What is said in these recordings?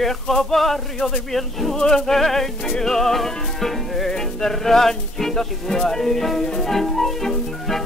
viejo barrio de mi ensueño, de ranchitos iguales,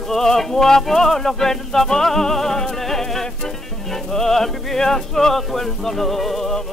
como amo los vendavales, a mí me el dolor.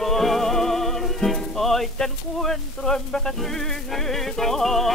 Hoy te encuentro envejecido,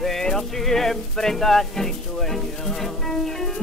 pero siempre tan risueño.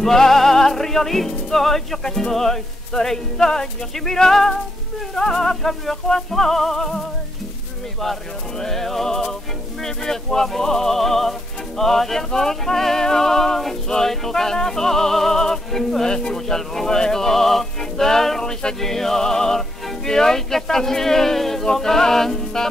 Barrio lindo, yo que soy, 30 años y mira, mira que viejo estoy. Mi barrio reo, mi viejo amor, oye el golpeo, soy tu ganador. Escucha el ruego del ruiseñor, que hoy que está ciego canta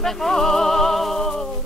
mejor.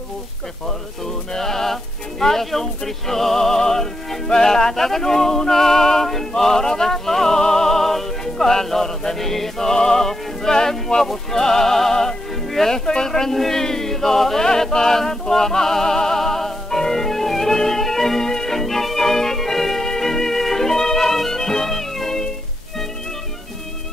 Fortuna y hace un crisol, plata de luna, oro de sol, calor de nido, vengo a buscar y estoy rendido de tanto amar.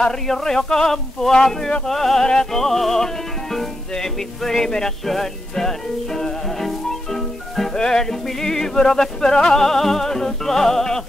Barrio Río Campo abierto de mis primeras andanzas en mi libro de esperanza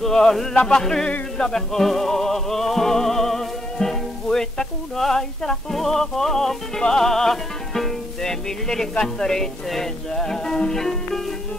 son la página mejor. Esta cuna y se la sombra de mi lírica tristeza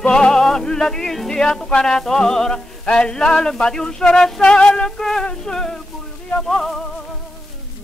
vos le diste a tu canador el alma de un cerezal que se murió de amor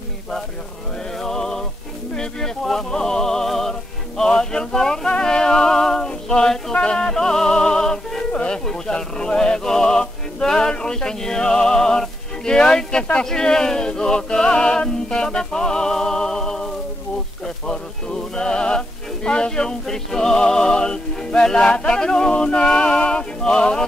mi barrio reo mi viejo amor Oye el correo, soy tu cantor, escucha el ruego del ruiseñor, que hay que está ciego canta mejor. Busque fortuna y un crisol, velata de luna, oro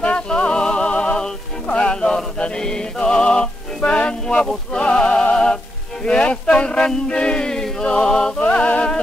de sol, calor de nido, vengo a buscar y estoy rendido de